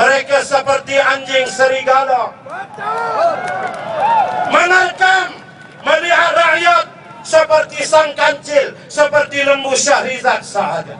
Mereka seperti anjing serigala. Menerkam melihat rakyat seperti sang kancil, seperti lembu syahrizat sahaja.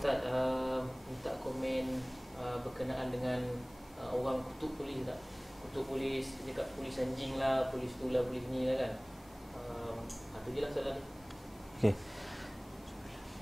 Ustaz, uh, minta komen uh, berkenaan dengan uh, orang kutuk polis tak? Kutuk polis, cakap polis anjing lah, polis tu lah, polis ni lah kan. Uh, itu je lah soalan ni. Okey.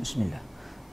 Bismillah.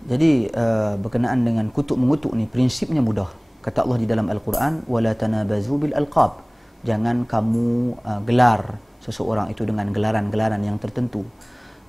Jadi uh, berkenaan dengan kutuk mengutuk ni prinsipnya mudah. Kata Allah di dalam Al-Quran, wala tanabazu bil alqab. Jangan kamu uh, gelar seseorang itu dengan gelaran-gelaran yang tertentu.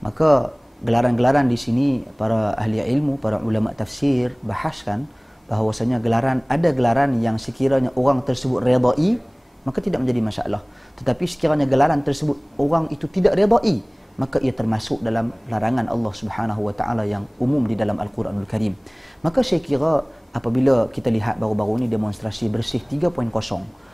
Maka gelaran-gelaran di sini para ahli ilmu, para ulama tafsir bahaskan bahawasanya gelaran ada gelaran yang sekiranya orang tersebut redai maka tidak menjadi masalah. Tetapi sekiranya gelaran tersebut orang itu tidak redai maka ia termasuk dalam larangan Allah Subhanahu wa taala yang umum di dalam Al-Quranul Karim. Maka saya kira apabila kita lihat baru-baru ini demonstrasi bersih 3.0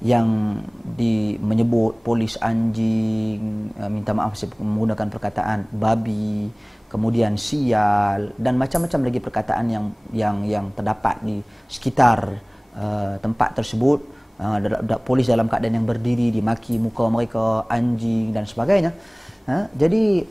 yang di menyebut polis anjing uh, minta maaf saya menggunakan perkataan babi kemudian sial dan macam-macam lagi perkataan yang yang yang terdapat di sekitar uh, tempat tersebut uh, polis dalam keadaan yang berdiri dimaki muka mereka anjing dan sebagainya ha? jadi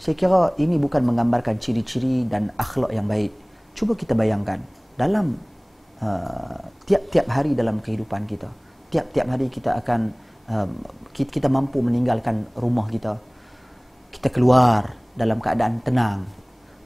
saya kira ini bukan menggambarkan ciri-ciri dan akhlak yang baik cuba kita bayangkan dalam uh, tiap-tiap hari dalam kehidupan kita tiap-tiap hari kita akan um, kita, kita mampu meninggalkan rumah kita. Kita keluar dalam keadaan tenang.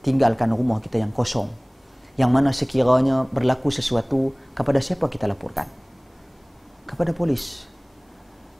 Tinggalkan rumah kita yang kosong. Yang mana sekiranya berlaku sesuatu kepada siapa kita laporkan? Kepada polis.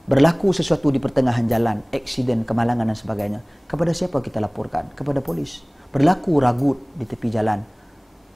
Berlaku sesuatu di pertengahan jalan aksiden kemalangan dan sebagainya kepada siapa kita laporkan? Kepada polis. Berlaku ragut di tepi jalan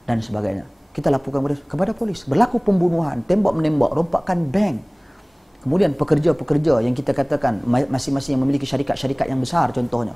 dan sebagainya kita laporkan kepada polis. Berlaku pembunuhan tembak menembak rompakan bank Kemudian pekerja-pekerja yang kita katakan masing-masing yang memiliki syarikat-syarikat yang besar contohnya.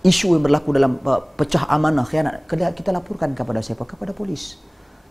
Isu yang berlaku dalam pecah amanah khianat kita laporkan kepada siapa? Kepada polis.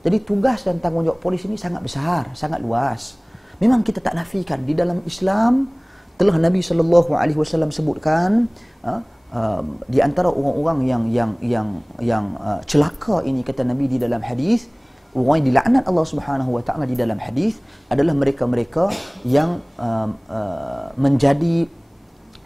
Jadi tugas dan tanggungjawab polis ini sangat besar, sangat luas. Memang kita tak nafikan di dalam Islam telah Nabi sallallahu alaihi wasallam sebutkan uh, uh, di antara orang-orang yang yang yang yang uh, celaka ini kata Nabi di dalam hadis orang yang dilaknat Allah Subhanahu wa taala di dalam hadis adalah mereka-mereka yang uh, uh, menjadi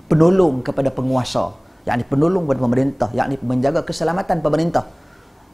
penolong kepada penguasa. Yakni penolong kepada pemerintah yakni menjaga keselamatan pemerintah.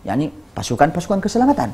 Yakni pasukan-pasukan keselamatan.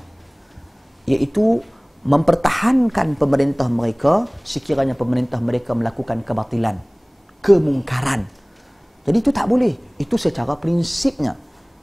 Iaitu mempertahankan pemerintah mereka sekiranya pemerintah mereka melakukan kebatilan kemungkaran. Jadi itu tak boleh. Itu secara prinsipnya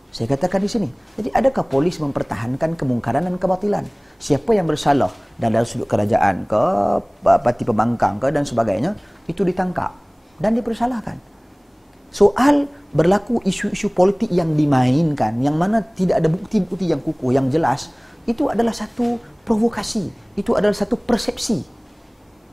saya katakan di sini. Jadi adakah polis mempertahankan kemungkaran dan kebatilan? Siapa yang bersalah dalam sudut kerajaan ke, parti pembangkang ke dan sebagainya, itu ditangkap dan dipersalahkan. Soal berlaku isu-isu politik yang dimainkan, yang mana tidak ada bukti-bukti yang kukuh, yang jelas, itu adalah satu provokasi. Itu adalah satu persepsi.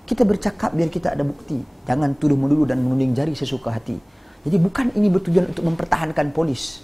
Kita bercakap biar kita ada bukti. Jangan tuduh-menuduh dan menunding jari sesuka hati. Jadi bukan ini bertujuan untuk mempertahankan polis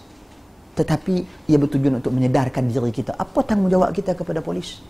tetapi ia bertujuan untuk menyedarkan diri kita. Apa tanggungjawab kita kepada polis?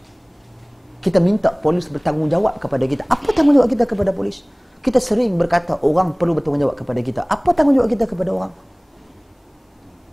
Kita minta polis bertanggungjawab kepada kita. Apa tanggungjawab kita kepada polis? Kita sering berkata orang perlu bertanggungjawab kepada kita. Apa tanggungjawab kita kepada orang?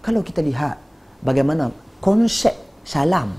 Kalau kita lihat bagaimana konsep salam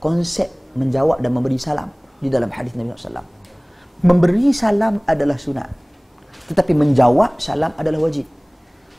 konsep menjawab dan memberi salam di dalam hadis Nabi SAW memberi salam adalah sunat tetapi menjawab salam adalah wajib.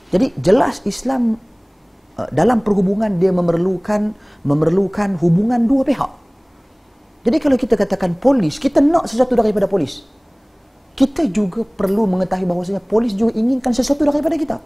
Jadi jelas Islam dalam perhubungan dia memerlukan memerlukan hubungan dua pihak. Jadi kalau kita katakan polis, kita nak sesuatu daripada polis. Kita juga perlu mengetahui bahawasanya polis juga inginkan sesuatu daripada kita.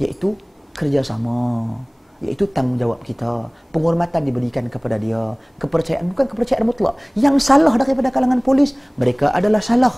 Iaitu kerjasama. Iaitu tanggungjawab kita. Penghormatan diberikan kepada dia. Kepercayaan, bukan kepercayaan mutlak. Yang salah daripada kalangan polis, mereka adalah salah.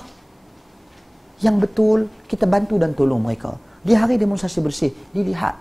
Yang betul, kita bantu dan tolong mereka. Di hari demonstrasi bersih, dilihat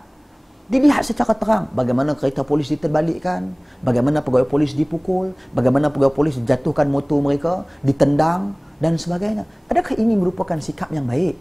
dilihat secara terang bagaimana kereta polis diterbalikkan, bagaimana pegawai polis dipukul, bagaimana pegawai polis jatuhkan motor mereka, ditendang dan sebagainya. Adakah ini merupakan sikap yang baik?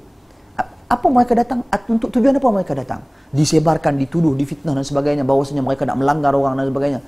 Apa mereka datang? Untuk tujuan apa mereka datang? Disebarkan, dituduh, difitnah dan sebagainya bahawasanya mereka nak melanggar orang dan sebagainya.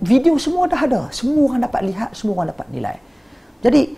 video semua dah ada semua orang dapat lihat semua orang dapat nilai jadi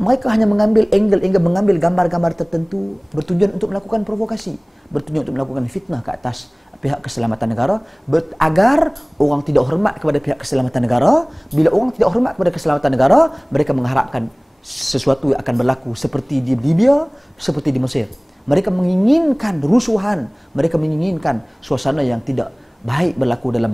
mereka hanya mengambil angle-angle mengambil gambar-gambar tertentu bertujuan untuk melakukan provokasi bertujuan untuk melakukan fitnah ke atas pihak keselamatan negara ber- agar orang tidak hormat kepada pihak keselamatan negara bila orang tidak hormat kepada keselamatan negara mereka mengharapkan sesuatu yang akan berlaku seperti di Libya seperti di Mesir. Mereka menginginkan rusuhan mereka menginginkan suasana yang tidak baik berlaku dalam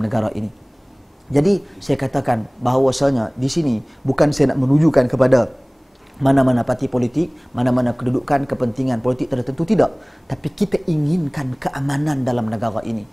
negara ini. Jadi saya katakan bahawasanya di sini bukan saya nak menunjukkan kepada mana-mana parti politik, mana-mana kedudukan, kepentingan politik tertentu tidak. Tapi kita inginkan keamanan dalam negara ini.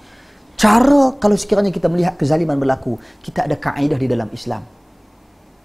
Cara kalau sekiranya kita melihat kezaliman berlaku, kita ada kaedah di dalam Islam.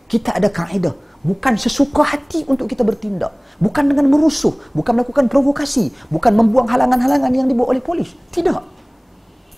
Kita ada kaedah. Bukan sesuka hati untuk kita bertindak. Bukan dengan merusuh. Bukan melakukan provokasi. Bukan membuang halangan-halangan yang dibuat oleh polis. Tidak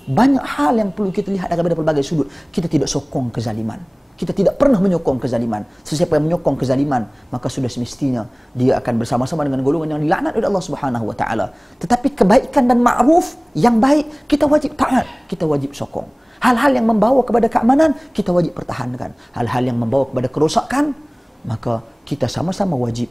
banyak hal yang perlu kita lihat daripada pelbagai sudut. Kita tidak sokong kezaliman. Kita tidak pernah menyokong kezaliman. Sesiapa yang menyokong kezaliman, maka sudah semestinya dia akan bersama-sama dengan golongan yang dilaknat oleh Allah Subhanahu wa taala. Tetapi kebaikan dan ma'ruf yang baik, kita wajib taat, kita wajib sokong. Hal-hal yang membawa kepada keamanan, kita wajib pertahankan. Hal-hal yang membawa kepada kerosakan, maka kita sama-sama wajib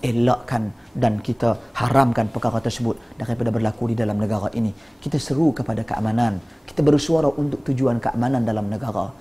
elakkan dan kita haramkan perkara tersebut daripada berlaku di dalam negara ini. Kita seru kepada keamanan. Kita bersuara untuk tujuan keamanan dalam negara.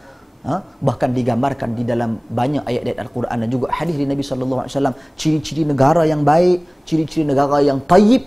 Ha? Bahkan digambarkan di dalam banyak ayat-ayat Al-Quran dan juga hadis dari Nabi wasallam ciri-ciri negara yang baik, ciri-ciri negara yang tayyib,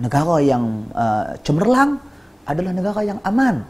negara yang uh, cemerlang adalah negara yang aman.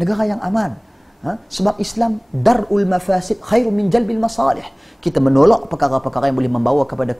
Negara yang aman. Ha? Sebab Islam darul mafasid khairu min jalbil masalih. Kita menolak perkara-perkara yang boleh membawa kepada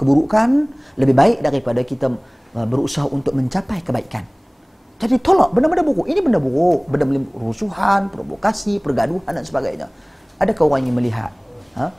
keburukan lebih baik daripada kita uh, berusaha untuk mencapai kebaikan. Jadi tolak benda-benda buruk. Ini benda buruk, benda rusuhan, provokasi, pergaduhan dan sebagainya. Adakah orang ingin melihat ha?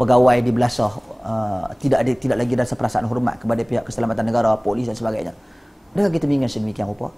pegawai di belasah uh, tidak ada tidak lagi rasa perasaan hormat kepada pihak keselamatan negara, polis dan sebagainya? Adakah kita ingin sedemikian rupa?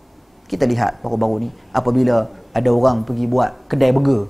Kita lihat baru-baru ni apabila ada orang pergi buat kedai burger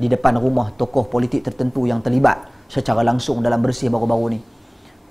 di depan rumah tokoh politik tertentu yang terlibat secara langsung dalam bersih baru-baru ni.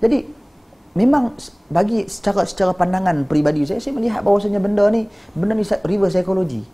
Jadi memang bagi secara secara pandangan peribadi saya saya melihat bahawasanya benda ni benda ni reverse psychology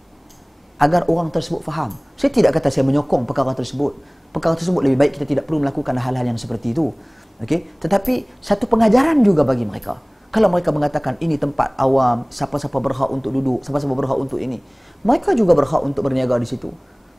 agar orang tersebut faham. Saya tidak kata saya menyokong perkara tersebut. Perkara tersebut lebih baik kita tidak perlu melakukan hal-hal yang seperti itu. Okey, tetapi satu pengajaran juga bagi mereka. Kalau mereka mengatakan ini tempat awam, siapa-siapa berhak untuk duduk, siapa-siapa berhak untuk ini. Mereka juga berhak untuk berniaga di situ.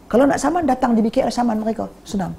Kalau nak saman, datang di BKR saman mereka. Senang.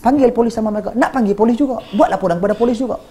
Panggil polis sama mereka. Nak panggil polis juga. Buat laporan kepada polis juga.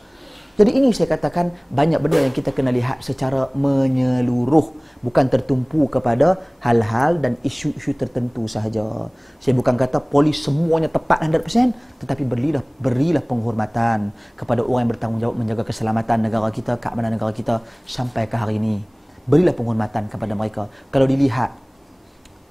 Jadi ini saya katakan banyak benda yang kita kena lihat secara menyeluruh bukan tertumpu kepada hal-hal dan isu-isu tertentu sahaja. Saya bukan kata polis semuanya tepat 100% tetapi berilah berilah penghormatan kepada orang yang bertanggungjawab menjaga keselamatan negara kita, keamanan negara kita sampai ke hari ini. Berilah penghormatan kepada mereka. Kalau dilihat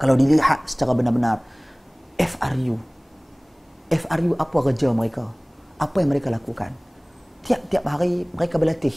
kalau dilihat secara benar-benar FRU FRU apa kerja mereka? Apa yang mereka lakukan? Tiap-tiap hari mereka berlatih.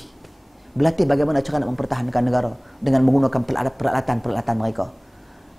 Berlatih bagaimana cara nak mempertahankan negara dengan menggunakan peralatan-peralatan mereka.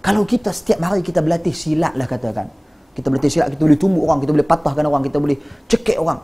Kalau kita setiap hari kita berlatih silat lah katakan. Kita berlatih silat kita boleh tumbuk orang kita boleh patahkan orang kita boleh cekik orang.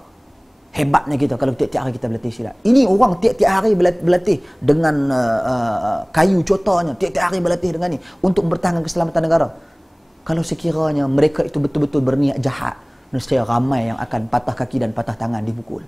Hebatnya kita kalau tiap-tiap hari kita berlatih silat. Ini orang tiap-tiap hari berlatih dengan uh, uh, kayu contohnya tiap-tiap hari berlatih dengan ni untuk mempertahankan keselamatan negara. Kalau sekiranya mereka itu betul-betul berniat jahat nescaya ramai yang akan patah kaki dan patah tangan dipukul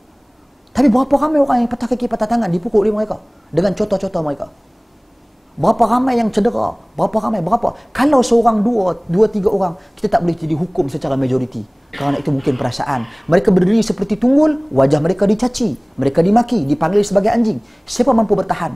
tapi berapa ramai orang yang patah kaki, patah tangan dipukul oleh mereka dengan contoh-contoh mereka? Berapa ramai yang cedera? Berapa ramai? Berapa? Kalau seorang dua, dua tiga orang, kita tak boleh jadi hukum secara majoriti. Kerana itu mungkin perasaan. Mereka berdiri seperti tunggul, wajah mereka dicaci, mereka dimaki, dipanggil sebagai anjing. Siapa mampu bertahan?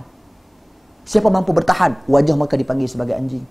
Siapa mampu bertahan? Wajah mereka dipanggil sebagai anjing.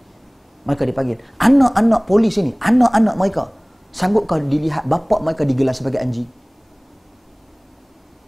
Mereka dipanggil. Anak-anak polis ini, anak-anak mereka, sanggupkah dilihat bapak mereka digelar sebagai anjing?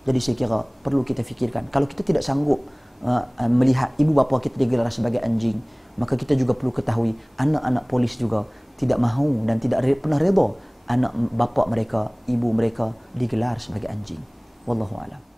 Jadi saya kira perlu kita fikirkan. Kalau kita tidak sanggup uh, uh, melihat ibu bapa kita digelar sebagai anjing, maka kita juga perlu ketahui anak-anak polis juga tidak mahu dan tidak re- pernah redha anak bapa mereka, ibu mereka digelar sebagai anjing. Wallahu a'lam.